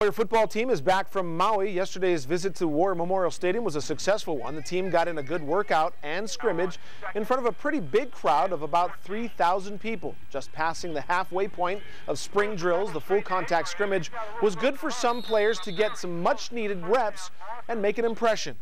Warrior football team is back from Maui. Yesterday's visit to War Memorial Stadium was a successful one. The team got in a good workout and scrimmage in front of a pretty big crowd of about 3,000 people. Just passing the halfway point of spring drills, the full contact scrimmage was good for some players to get some much needed reps and make an impression.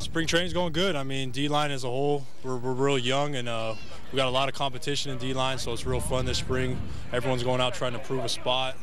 Spring training's going good. I mean, D-line as a whole, we're, we're real young and uh, we got a lot of competition in D-line, so it's real fun this spring. Everyone's going out trying to prove a spot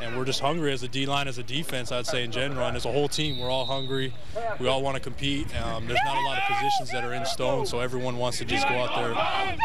and we're just hungry as a D-line, as a defense, I'd say in general, and as a whole team, we're all hungry. We all want to compete. Um, there's not a lot of positions that are in stone, so everyone wants to just go out there and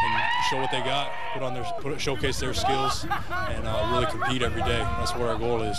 show what they got, put on their, put, showcase their skills, and uh, really compete every day. That's what our goal is.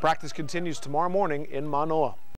Practice continues tomorrow morning in Manoa.